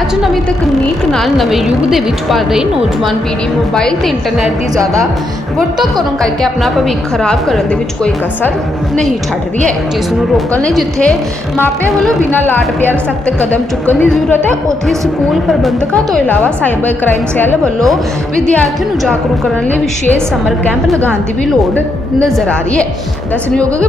ਅੱਜ ਨਵੀਂ ਤਕਨੀਕ ਨਾਲ ਨਵੇਂ ਯੁੱਗ ਦੇ ਵਿੱਚ ਪਲ ਰਹੀ ਨੌਜਵਾਨ ਪੀੜ੍ਹੀ ਮੋਬਾਈਲ ਤੇ ਇੰਟਰਨੈਟ ਦੀ ਜ਼ਿਆਦਾ ਵਰਤੋਂ ਕਰਨ ਕਰਕੇ ਆਪਣਾ ਭਵਿੱਖ ਖਰਾਬ ਕਰਨ ਦੇ ਵਿੱਚ ਕੋਈ ਕਸਰ ਨਹੀਂ ਛੱਡ ਰਹੀ ਹੈ। ਜਿਸ ਨੂੰ ਰੋਕਣ ਲਈ ਜਿੱਥੇ ਮਾਪਿਆਂ ਵੱਲੋਂ ਬਿਨਾਂ ਲਾਡ ਪਿਆਰ ਸਖਤ ਕਦਮ ਚੁੱਕਣ ਦੀ ਜ਼ਰੂਰਤ ਹੈ, ਉੱਥੇ ਸਕੂਲ ਪ੍ਰਬੰਧਕਾਂ ਤੋਂ ਇਲਾਵਾ ਸਾਈਬਰ ਕ੍ਰਾਈਮ ਸੈੱਲ ਵੱਲੋਂ ਵਿਦਿਆਰਥੀਆਂ ਨੂੰ ਜਾਗਰੂਕ ਕਰਨ ਲਈ ਵਿਸ਼ੇਸ਼ ਸਮਰ ਕੈਂਪ ਲਗਾਉਣ ਦੀ ਵੀ ਲੋੜ ਨਜ਼ਰ ਆ ਰਹੀ ਹੈ। ਦੱਸਣਯੋਗ ਹੈ ਕਿ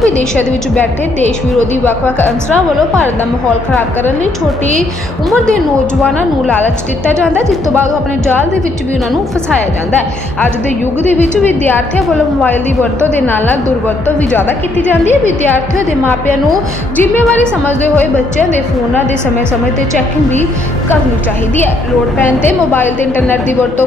ਵਿਦੇਸ਼ਾਂ ਦੇ ਵਿੱਚ ਬੈਠੇ ਦੇਸ਼ ਵਿਰੋਧੀ ਵੱਖ-ਵੱਖ ਅੰਸਰਾਂ ਵੱਲੋਂ ਭਾਰਤ ਦਾ ਮਾਹੌਲ ਖਰਾਬ ਕਰਨ ਲਈ ਛੋਟੀ ਉਮਰ ਦੇ ਨੌਜਵਾਨ ਨੂੰ ਲਾਲਚ ਦਿੱਤਾ ਜਾਂਦਾ ਜਿਸ ਤੋਂ ਬਾਅਦ ਉਹ ਆਪਣੇ ਜਾਲ ਦੇ ਵਿੱਚ ਵੀ ਉਹਨਾਂ ਨੂੰ ਫਸਾਇਆ ਜਾਂਦਾ ਹੈ। ਅੱਜ ਦੇ ਯੁੱਗ ਦੇ ਵਿੱਚ ਵਿਦਿਆਰਥੀਆਂ ਵੱਲੋਂ ਮੋਬਾਈਲ ਦੀ ਵਰਤੋਂ ਦੇ ਨਾਲ ਨਾਲ ਦੁਰਵਰਤੋਂ ਵੀ ਜ਼ਿਆਦਾ ਕੀਤੀ ਜਾਂਦੀ ਹੈ। ਵਿਦਿਆਰਥੀਆਂ ਦੇ ਮਾਪਿਆਂ ਨੂੰ ਜ਼ਿੰਮੇਵਾਰੀ ਸਮਝਦੇ ਹੋਏ ਬੱਚਿਆਂ ਦੇ ਫੋਨਾਂ ਦੇ ਸਮੇਂ-ਸਮੇਂ ਤੇ ਚੈਕਿੰਗ ਵੀ ਕਰਨੀ ਚਾਹੀਦੀ ਹੈ। ਲੋੜ ਪੈਣ ਤੇ ਮੋਬਾਈਲ ਤੇ ਇੰਟਰਨੈਟ ਦੀ ਵਰਤੋਂ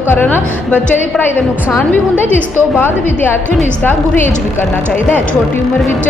ਕਰਨ ਬੱਚੇ ਦੀ ਪੜ੍ਹਾਈ ਦਾ ਨੁਕਸਾਨ ਵੀ ਹੁੰਦਾ ਜਿਸ ਤੋਂ ਬਾਅਦ ਵਿਦਿਆਰਥੀਆਂ ਨੂੰ ਇਸ ਦਾ ਗੁਰੇਜ਼ ਵੀ ਕਰਨਾ ਚਾਹੀਦਾ ਹੈ। ਛੋਟੀ ਉਮਰ ਵਿੱਚ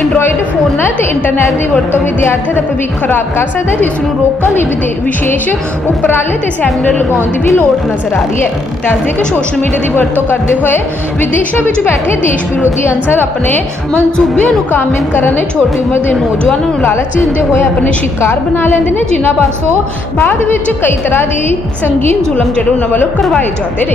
ਐਂਡਰੋਇਡ ਫੋਨਾਂ ਤੇ ਇੰਟਰਨੈਟ ਦੀ ਵਰਤੋਂ ਵਿਦਿਆਰਥੀਆਂ ਦਾ ਭਵਿੱਖ ਖਰਾਬ ਕਰ ਸਕਦਾ ਹੈ, ਜਿਸ ਨੂੰ ਰੋਕਣ ਲਈ ਵਿਦੇ- ਵਿਸ਼ੇਸ਼ ਉਪਰਾਲੇ ਤੇ ਸੈਮੀਨਾਰ ਲਗਾਉਣ ਦੀ ਵੀ ਲੋੜ ਨਜ਼ਰ ਆ ਰਹੀ ਹੈ। ਦੱਸਦੇ ਕਿ ਸੋਸ਼ਲ ਮੀਡੀਆ ਦੀ ਵਰਤੋਂ ਕਰਦੇ ਹੋਏ ਵਿਦੇਸ਼ਾਂ ਵਿੱਚ ਬੈਠੇ ਦੇਸ਼ ਵਿਰੋਧੀ ਅੰਸਰ ਆਪਣੇ ਮਨਸੂਬਿਆਂ ਨੂੰ ਕਾਮਯਾਬ ਕਰਨ ਲਈ ਛੋਟੀ ਉਮਰ ਦੇ ਨੌਜਵਾਨਾਂ ਨੂੰ ਲਾਲਚ ਦਿੰਦੇ ਹੋਏ ਆਪਣੇ ਸ਼ਿਕਾਰ ਬਣਾ ਲੈਂਦੇ ਨੇ, ਜਿਨ੍ਹਾਂ ਪਾਸੋਂ ਬਾਅਦ ਵਿੱਚ ਕਈ ਤਰ੍ਹਾਂ ਦੀ ਸੰਗੀਨ ਜ਼ੁਲਮ ਜਿਹੜੇ ਉਹਨਾਂ ਵੱਲੋਂ ਕਰਵਾਏ ਜਾਂਦੇ ਨੇ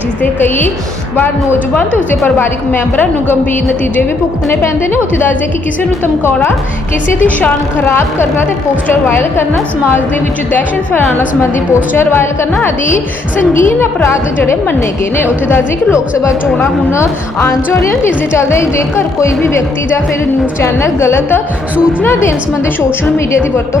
ਜਿਸ ਦੇ ਕਈ ਵਾਰ ਨੌਜਵਾਨ ਤੇ ਉਸਦੇ ਪਰਿਵਾਰਿਕ ਮੈਂਬਰਾਂ ਨੂੰ ਗੰਭੀਰ ਨਤੀਜੇ ਵੀ ਭੁਗਤਣੇ ਪੈਂਦੇ ਨੇ। ਉੱਥੇ ਦੱਸਦੇ ਕਿ ਕਿਸੇ ਨੂੰ ਧਮਕਾਉਣਾ, ਕਿਸੇ ਦੀ ਸ਼ਾਨ ਖਰਾਬ ਕਰਨਾ ਤੇ ਪੋਸਟਰ ਵਾਇਰਲ ਕਰਨਾ ਸਮਾਜ ਦੇ ਵਿੱਚ ਦਹਿਸ਼ਤ ਫੈਲਾਉਣਾ ਸੰਬੰਧੀ ਪੋਸਟਰ ਵਾਇਰਲ ਕਰਨਾ ਆਦਿ ਸੰਗੀਨ ਅਪਰਾਧ ਜਿਹੜੇ ਮੰਨੇ ਗਏ ਨੇ। ਉੱਥੇ ਦੱਸਦੇ ਕਿ ਲੋਕ ਸਭਾ ਚੋਣਾਂ ਹੁਣ ਆਉਣ ਜਾ ਰਹੀਆਂ ਜਿਸ ਦੇ ਚੱਲਦੇ ਜੇਕਰ ਕੋਈ ਵੀ ਵਿਅਕਤੀ ਜਾਂ ਫਿਰ ਨਿਊਜ਼ ਚੈਨਲ ਗਲਤ ਸੂਚਨਾ ਦੇਣ ਸੰਬੰਧੀ ਸੋਸ਼ਲ ਮੀਡੀਆ ਦੀ ਵਰਤੋਂ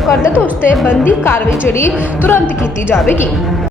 ਕਰਦਾ ਤਾਂ ਉਸ ਤੇ ਬੰਦੀ ਕਾਰਵਾਈ ਜਿਹੜੀ ਤੁਰੰਤ ਕੀਤੀ ਜਾਵੇਗੀ।